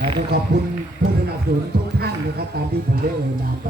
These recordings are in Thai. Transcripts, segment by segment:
อาจจะขอบคุณผู้สนับสนุนทุกท่านนะครับตามที่ผมได้เอ่ยนามไป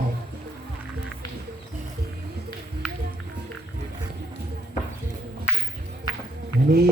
อันนี้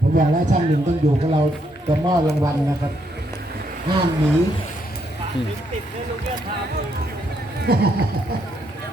ผมบอกแล้ช่างหนึ่งต้องอยู่กับเราจะมอบรางวัลนะครับห้ามหนี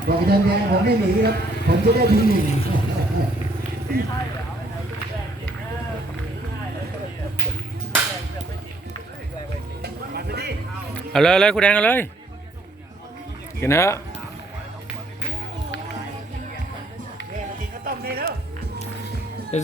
บอกอาจารย์แดงผมไม่หนีครับ ผมจะได้ที่หนึ่ง เอาเลยเลยคุณแดงเอาเลยกินเถอะ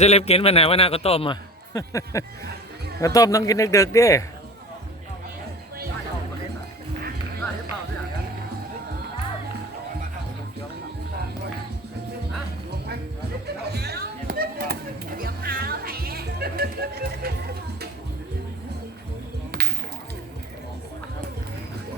จะเล็บกินไปไหนวะน้าข้าวต้มอะข้าวต้มต้องกินดึกๆดิ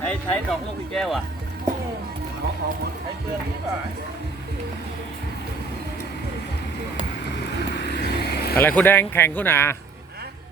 ช้ใช้ดอกลูกพี่แก้วอะอะไรคุณแดงแข่งคุณหนา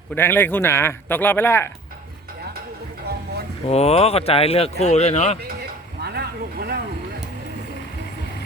คุณแดงเล่นคุณหนาตกรอบไปแล้วโอ้เข้าใจเลือกคู่ด้วยเนาะมาแล้วลูกมาแล้วลูก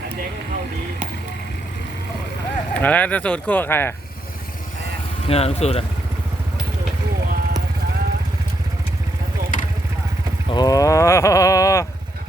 อันแดงก็เข้าดีอะไรจะสูตรคู่ใครอะเนี่ยลูกสูตรอะ ตัวผสม โอ้โห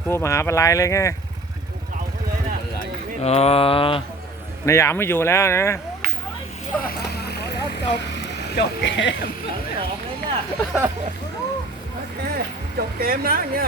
คู่มหาปลายเลยไงเก่าเขาเลยนะเออในยามไม่อยู่แล้วนะจบจบเกมสองเลยนะโอเคจบเกมนะเนี่ย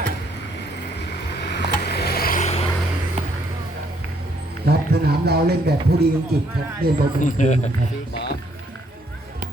ครับสนามเราเล่นแบบผู้ดีอังกฤษครับเล่นแบบกลางคืนครับ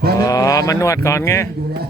อ๋อมานวดก่อนไงอยู่แล้ว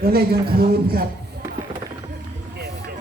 ก็เล่นกลางคืนครับ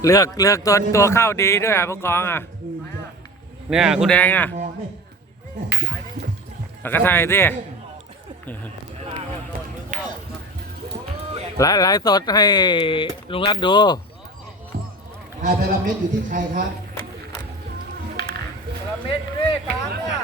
เลือกเลือกตัวตัวเข้าดีด้วยอะผู้กองอะ เนี่ยคุณแดงอะตะกะไทยสิไลฟ์ไลฟ์สดให้ลุงรัตดูอาแต่ละเม็ดอยู่ที่ใครครับเม็ดอยู่นี่ตามเนี่ย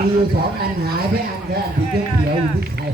มีอยู่สองอันหายไปอันครับอันสีเขียวอยู่ที่ใคร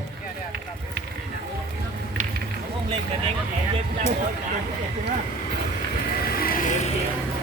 เล่นกันเองก็เว็บได้โอ้ยนะขอบคุณมาก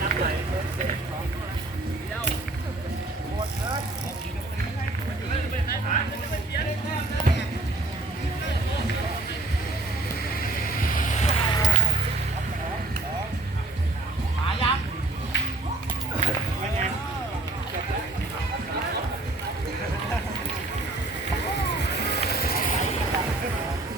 นับหน่อย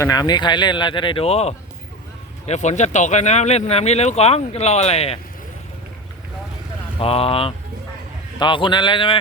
สนามนี้ใครเล่นเราจะได้ดู เดี๋ยวฝนจะตกแล้วนะ เล่นสนามนี้เร็วกองจะรออะไรอะอ๋อต่อคุณนั้นเลยใช่ไหม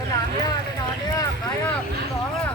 สนามเนี้ยสนามเนี้ยใครอะสองอะ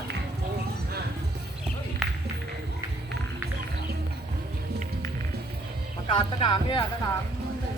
ประกาศสนามเนี่ยสนาม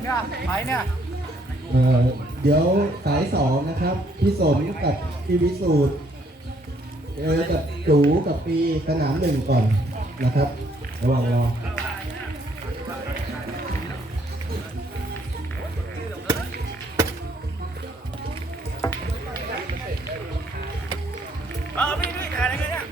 เนี่ยไหนเนี่ยเอ่อเดี๋ยวสายสองนะครับ พี่สมกับพี่วิสูตร เจอกับจูกับปีสนามหนึ่งก่อนนะครับ ระว่างรอ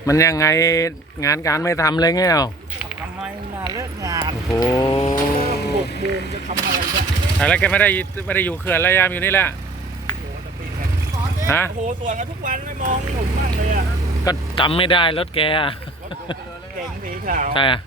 มันยังไงงานการไม่ทำเลยไงเอ้าทำไมมาเลิกงานโอ้โหหกโมจะทำอะไรเนี่ยอะไรแกไม่ได้ไม่ได้อยู่เขื่อนระยามอยู่นี่แหละฮะโอ้โหตรวจกันทุกวันไม่มองผมบ้างเลยอะ ก็จำไม่ได้รถแกอะเก่งสีขาวใช่อะ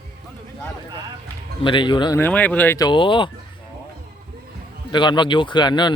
ไม่ได้อยู่เนื้อไม่เคยโจแต่ก่อนบอกอยู่เขื่อนนั่น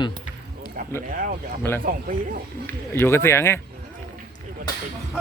กลับแล้วอย่ามาแล้ว สองปีแล้วอยู่กระเสียงไง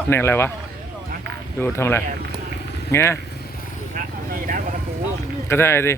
เนี่ยอะไรวะอยู่ทำอะไรเงี้ยนี่นะกระปูก็ได้ดิ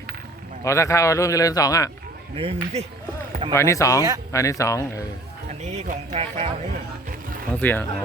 มาพอถ้าเข้าร่วมเจริญสองอะหนึ่งสิวันที่สองวันที่สองเอออันนี้ของชาข้าวนี่ของเสียอ๋อ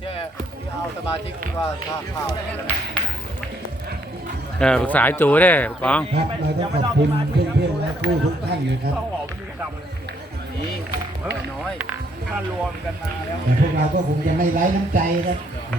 แค่เอาสมาชิกที่ว่าถ้าข้าวเออปรึกษาไอ้จูได้กองครับเราต้องขอบคุณเพื่อนๆและผู้ทุกท่านนะครับข้าวหอมไม่มีคำเลยนี้แต่น้อยถ้ารวมกันมาแล้วแต่พวกเราก็คงจะไม่ไร้น้ำใจครับเอ่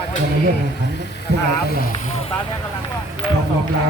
อจะมาเรื่องแข่งขันพวกเราตลอดนะครับตอนนี้กำลังชมรมเรา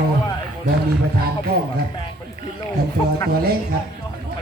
เรามีประธานกล้องครับแบ่งเป็นกิโลคนตัวตัวเล็กครับ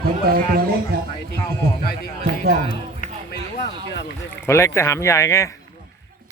คนโตตัวเล็กครับไปทิ้งหอมไปทิ้งช่างกล้อง คนเล็กแต่หำใหญ่ไง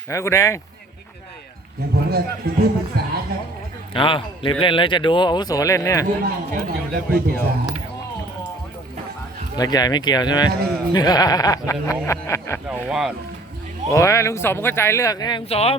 เออกูแดงอย่างผมก็เป็นที่ปรึกษาครับอ้าวรีบเล่นเลยจะดูอาวุโสเล่นเนี่ยที่บ้านของเราครับที่ปรึกษาเล็กใหญ่ไม่เกี่ยวใช่ไหมเราว่าโอ้ยลุงสมก็ใจเลือกไงลุงสม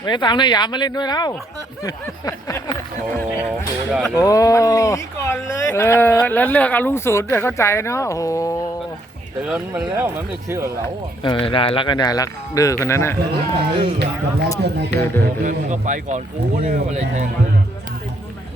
ไม่ตามนายหยามมาเล่นด้วยแล้ว โอ้โหได้โอ้หนีก่อนเลย เออแล้วเลือกเอาลุงสูตรด้วยเข้าใจเนาะโอ้โห เตือนมันแล้วมันไม่เชื่อเราเออได้รักกันได้รักดื้อคนนั้นน่ะเพื่อนไหนจบแล้วเพื่อนไหนก็เดินเดินมันก็ไปก่อนกูเนี่ยอะไรแทง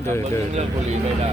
ดื้อดื้อเรื่องบุหรี่ไม่ได้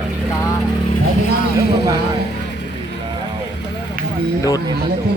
ใช้ไปนั่งนี่ดีกว่าดูด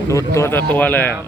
ดูดตัวต่อตัวเลยอะ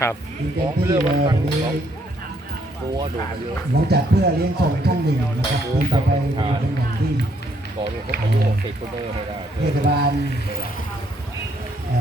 ครับเต็มที่เลยวันนี้ตัวดูเยอะหลังจากเพื่อเลี้ยงส่งขั้นหนึ่งนะครับทีต่อไปจะเป็นอย่างที่ก่อนเขาอายุหกสิบก็เดินไม่ได้เทศบาลเอ่อ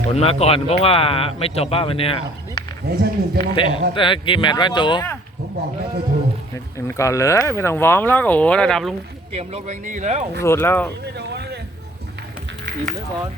ผลมาก่อนเพราะว่าไม่จบบ้าวันเนี้ยเดี๋ยวชั้นหนึ่งจะมาเตะบอกว่าแต่กี่แมตช์ว่าโจผมบอกไม่เคยถูกก่อนเลยไม่ต้องวอร์มแล้วโอ้โหระดับลุงเกมรถไว้นี่แล้วสุดแล้วทีมเลยก่อน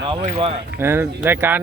เราไม่ว่าเออรายการ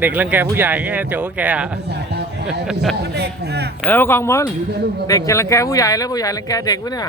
เด็กรังแกผู้ใหญ่ไงโจแกอะภาษาตาควายไม่ใช่ครับเออกองมนอยู่ด้วยลูราเด็กจะรังแกผู้ใหญ่แล้วผู้ใหญ่รังแกเด็กวะเนี่ย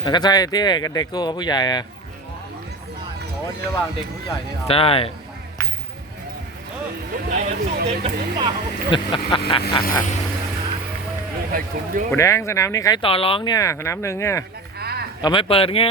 แล้วก็ใช่ที่กับเด็กกูกับผู้ใหญ่อะโอ้นี่ ระหว่างเด็กผู้ใหญ่เนี่ยใช่ใครคุณเยอะกูแดงสนามนี้ใครต่อรองเนี่ย สนามหนึ่งเนี่ยเอาไม่เปิดไง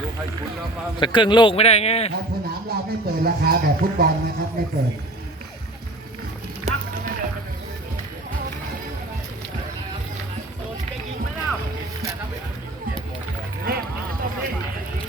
ดูใครคุณเอามาสักครึ่งลูกไม่ได้ไงครับสนามเราไม่เปิดราคาแบบฟุตบอลนะครับไม่เปิด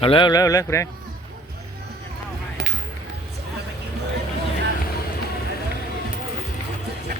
เอาเร็วเร็วเร็วกูแดง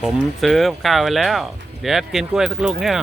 ผมซื้อข้าวไปแล้ว เดี๋ยวกินกล้วยสักลูกเนี่ย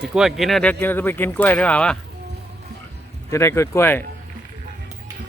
กินกล้วยกินนะเดี๋ยวกินจะไปกินกล้วยดีกว่าวะจะได้กล้วยกล้วย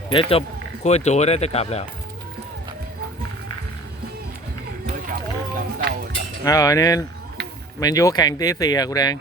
เดี๋ยวจบกล้วยจูได้จะกลับแล้วเอาอันนี้แมันยูแข่งตีสี่อะกูแดง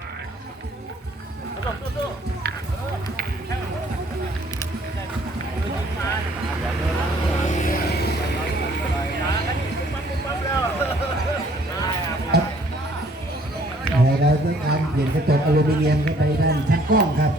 อลูมิเนียมเข้าไปด้านช่างกล้องครับ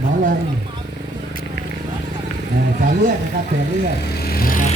หมอลมเอ่อสายเลือดนะครับสายเลือดนะครับ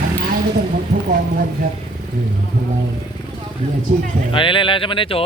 ทำงานก็ต้องผู้กองมวลครับอืมพวกเรามีอาชีพเสริมอะไรเล่นอะไรจะไม่ได้โจ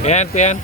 เปลี่ยนเปลี่ยน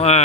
ว้า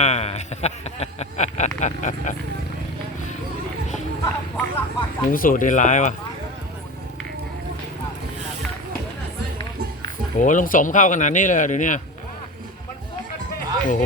ลุงสูตรดีร้ายว่ะโหลุงสมเข้าขนาดนี้เลยเหรอเดี๋ยวนี้โอ้โห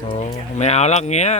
โอ้ไม่เอาหรอกเงี้ย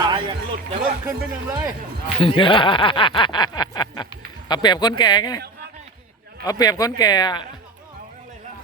ลายยังหลุดเดี๋ยวขึ้นไปหนึ่งเลยเอาเปรียบคนแก่ไง เอาเปรียบคนแก่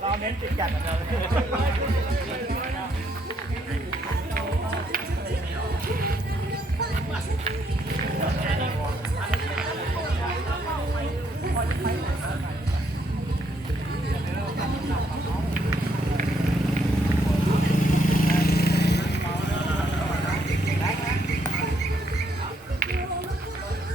เราเน้นติดกัน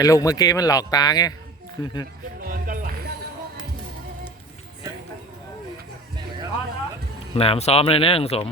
แต่ลูกเมื่อกี้มันหลอกตาไงหนามซ้อมเลยนะลุงสม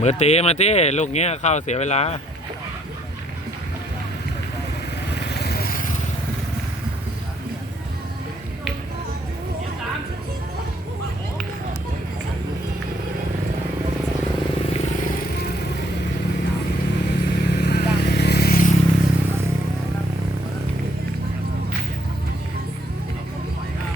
มือตีมาตีลูกเงี้ยเข้าเสียเวลา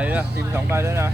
ตีไปกี่ใบแล้วตีไปสองใบแล้วนะ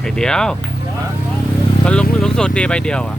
ไปเดียวก็ลุงลุงสุดตีไปเดียวอะ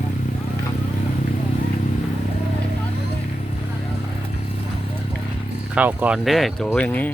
เข้าก่อนเด้โจอย่างนี้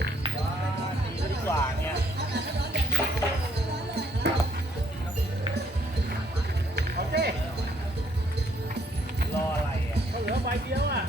ดีกว่าเนี่ยโอเครออะไรอะก็เหลือใบเดียวอะ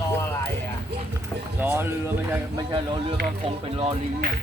รออะไรอะรอเรือไม่ใช่ไม่ใช่รอเรือก็คงเป็นรอลิงเนี่ย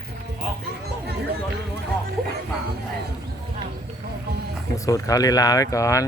ลุงสุดเขาลีลาไว้ก่อน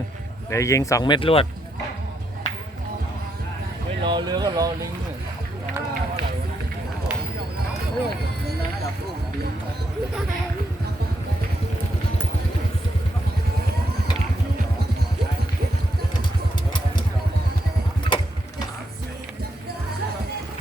เดี๋ยวยิงสองเม็ดรวด ไม่รอเรือก็รอลิง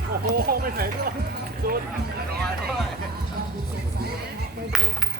โอ้โหไม่ใส่ด้วยสุด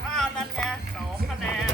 อ้าวนั่นไงสองคะแนน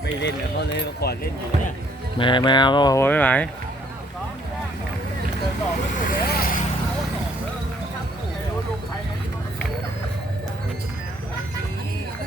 ไม่เล่นนะเขาเลยก่อนเล่นอยู่เนี่ยไม่ไม่เอาโอ้โหไม่ไหว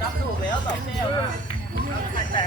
นับถูกแล้วสองแนวใครแต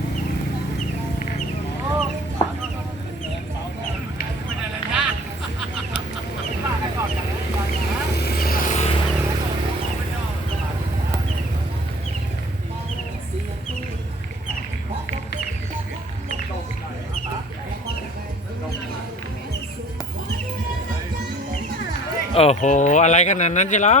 โอ้โห อะไรขนาดนั้นจะเล่า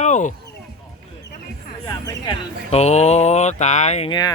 ไม่อยากเป็นกันโอ้ตายอย่างเงี้ย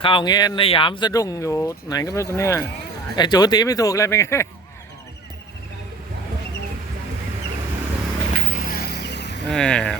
เข้าอย่างเงี้ยในยามสะดุ้งอยู่ไหนก็ไม่รู้ตัวเนี้ยไอ้โจตีไม่ถูกเลยเป็นไงแหม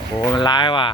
โหมันร้ายว่ะ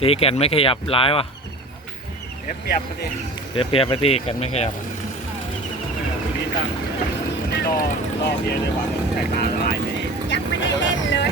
ตีแก่นไม่ขยับร้ายว่ะเอฟเปรียบประเด็นเดี๋ยวเปรียบไปตีแก่นไม่ขยับนี้ตั้งรอรอเบียร์เลยว่ะใส่ตาลายเลย ยังไม่ได้เล่นเลย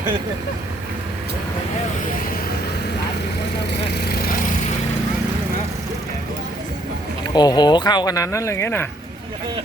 โอ้โห เข้าขนาดนั้นเลยไงน่ะ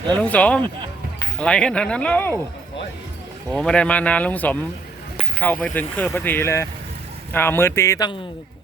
แล้วลุงสม อะไรขนาดนั้นเล่าโอ้ไม่ได้มานานลุงสม เข้าไปถึงคืบพอดีเลยอ้าวมือตีต้อง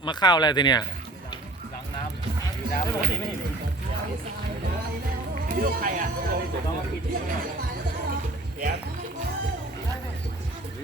มาเข้าอะไรทีเนี่ย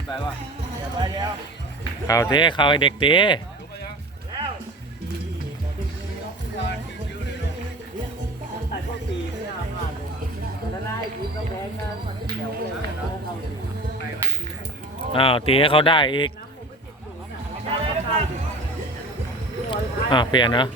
ไม่เห็นลูกใครอะต้องปิดเดี๋ยวหรือไปว่าทีเข้าเต้เข้าไอเด็กเต้แล้วอ้าวตีให้เขาได้อีกอ้าวเปลี่ยนเนาะ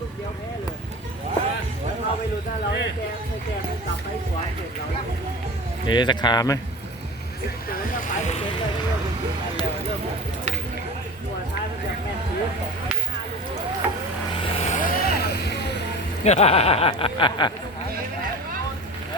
เดี๋ยวจะขาไหม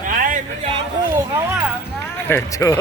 ไงไม่ยอมคู่เขาอะนะเชื่อ